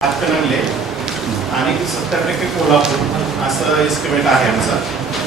हातकणंगले आणि सत्तर टक्के कोल्हापूर. असं एस्टिमेट आहे आमचा.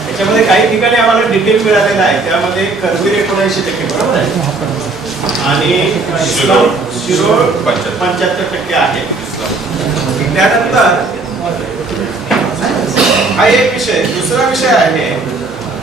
याच्यामध्ये काही ठिकाणी आम्हाला डिटेल मिळालेलं आहे. त्यामध्ये करवीर एकोणऐंशी टक्के बरोबर आहे? आणि शिरोळ. पंच्याहत्तर. टक्के आहे. त्यानंतर हा एक विषय. दुसरा विषय आहे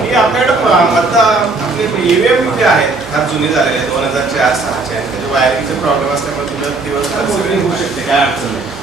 की आपल्याकडे मतदान आपले ईव्हीएम जे आहेत फार जुने झालेले आहेत. दोन हजार चार सहाचे आहेत. त्याचे वायरिंगचे प्रॉब्लेम असल्यामुळे तुला दिवसभर होऊ शकते. काय अडचण नाही.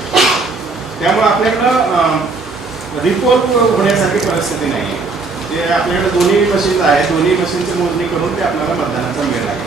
त्यामुळे आपल्याकडं रिपोल होण्यासारखी परिस्थिती नाही आहे ते आपल्याकडे दोन्ही मशीन आहेत दोन्ही मशीनची मोजणी करून ते आपल्याला मतदानाचा मेळ आहे.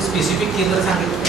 स्पेसिफिक केंद्र सांगितलं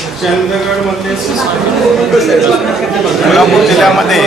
कोल्हापूर जिल्ह्यामध्ये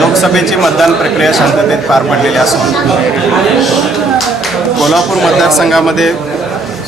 लोकसभेची मतदान प्रक्रिया शांततेत पार पडलेली असून कोल्हापूर मतदारसंघामध्ये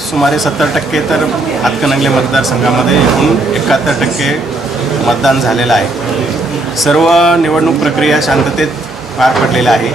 सुमारे सत्तर टक्के तर हातकणंगले मतदारसंघामध्ये एकूण एकाहत्तर टक्के मतदान झालेलं आहे. सर्व निवडणूक प्रक्रिया शांततेत पार पडलेल्या आहे.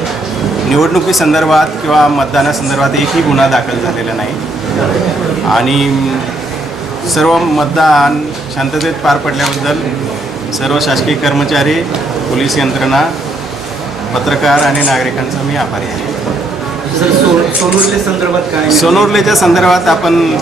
निवडणुकीसंदर्भात किंवा मतदानासंदर्भात एकही गुन्हा दाखल झालेला नाही. आणि सर्व मतदान शांततेत पार पडल्याबद्दल सर्व शासकीय कर्मचारी पोलीस यंत्रणा पत्रकार आणि नागरिकांचा मी आभारी आहे. सोनुरले संदर्भात काय? सोनोर्लेच्या संदर्भात आपण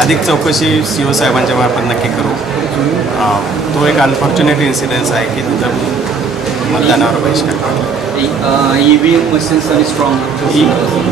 अधिक चौकशी सी ओ साहेबांच्या मार्फत नक्की करू. अं, तो एक अनफॉर्च्युनेट इन्सिडेन्स आहे की तिथं मतदानावर बहिष्कार पडला ई व्ही एम मशीन्स आणि strong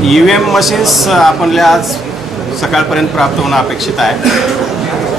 E V M machines आज सकाळपर्यंत प्राप्त होणं अपेक्षित आहे.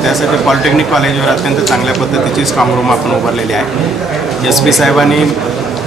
त्यासाठी पॉलिटेक्निक कॉलेजवर अत्यंत चांगल्या पद्धतीची स्ट्रॉंग रूम आपण उभारलेली आहे. एस पी साहेबांनी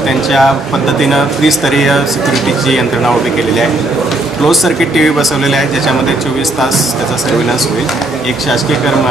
त्यांच्या पद्धतीनं त्रिस्तरीय सिक्युरिटीची यंत्रणा उभी केलेली आहे. क्लोज सर्किट टी व्ही बसवलेले आहेत ज्याच्यामध्ये चोवीस तास त्याचा सर्व्हिलन्स होईल. एक शासकीय कर्म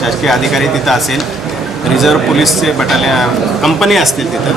शासकीय अधिकारी तिथं असेल. रिझर्व्ह पोलीसचे बटालियन कंपनी असतील तिथं.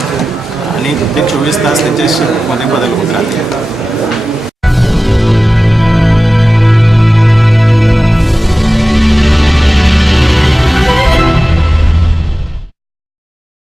आणि ते चोवीस तास त्यांच्या शिफ्टमध्ये बदल होत राहतील.